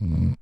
Mm.